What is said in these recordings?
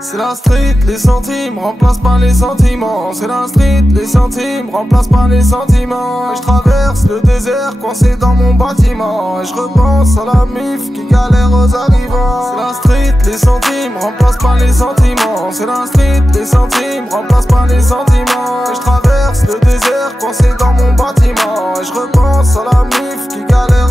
C'est la street, les centimes remplacent pas les sentiments. C'est la street, les centimes remplacent pas les sentiments. Je traverse le désert coincé dans mon bâtiment. Et je repense à la mif qui galère aux arrivants. C'est la street, les centimes remplacent pas les sentiments. C'est la street, les centimes remplacent pas les sentiments. Et je traverse le désert coincé dans mon bâtiment. Et je repense à la mif qui galère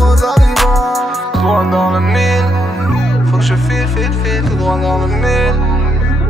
aux arrivants. Droit dans le mille, faut que je file, file, file, tout droit dans le mille.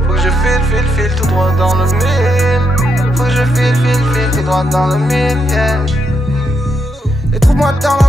Faut que je file, file, file tout droit dans le mille. Faut que je file, file, file tout droit dans le mille, yeah. Et trouve-moi dans la.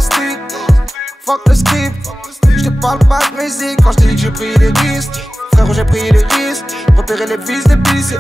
Fuck le script. Je te parle pas de musique quand je dis que j'ai pris des risques. Frérot, j'ai pris des risques. Repérer les vis des pistes.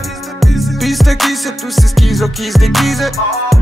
Piste qui c'est tous ces schizos qui se déguisent.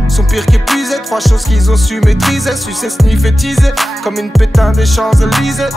Sont pires qu'épuisés, trois choses qu'ils ont su maîtriser. Sucer, sniffer, teaser. Comme une pétain des Champs-Élysées.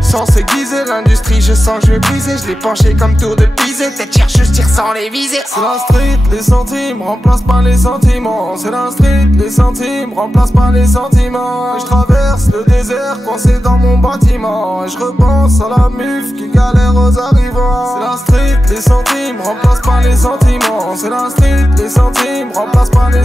Sans s'aiguiser, l'industrie, je sens que je vais briser. Je l'ai penché comme tour de pisé. Tête chercheuse, tire sans les viser. C'est la street, les centimes remplacent pas les sentiments. C'est la street, les centimes remplacent pas les sentiments. Je traverse le désert coincé dans mon bâtiment. Je repense à la muf qui galère aux arrivants. C'est la street, les centimes remplacent pas les sentiments. C'est la street, les centimes remplacent pas les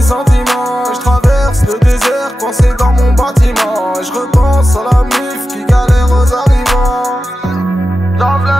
sentiments. Je traverse le désert coincé dans mon bâtiment. Je repense à la muf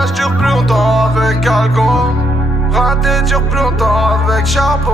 Lave-linge dure plus longtemps avec alcool. Raté dure plus longtemps avec charbon.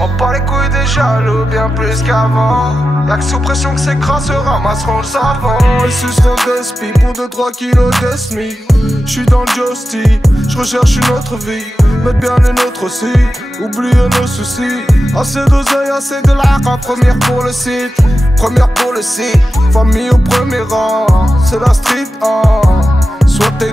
On pas les couilles des jaloux bien plus qu'avant. Y'a que sous pression que ces crasses ramasseront le savon. Ils suceront des spies pour 2-3 kilos de SMIC. J'suis dans le Justy, j'recherche une autre vie. Mettre bien les nôtres aussi, oublier nos soucis. Assez d'oseille, assez de l'argent, première pour le site. Première pour le site, famille au premier rang. C'est la street, hein. Soit tes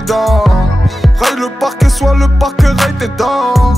dents, raille le parquet, soit le parquet raille tes dents.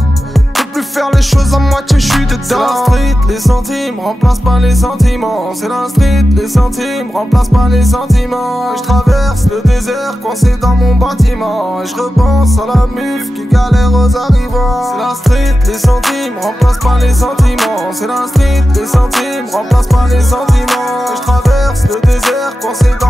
Peux plus faire les choses à moitié, je suis dedans. C'est la street, les centimes remplacent pas les sentiments. C'est la street, les centimes remplacent pas les sentiments. Je traverse le désert coincé dans mon bâtiment. Et je repense à la muf qui galère aux arrivants. C'est la street, les centimes remplacent pas les sentiments. C'est la street, les centimes remplacent pas les sentiments. Je traverse le désert coincé dans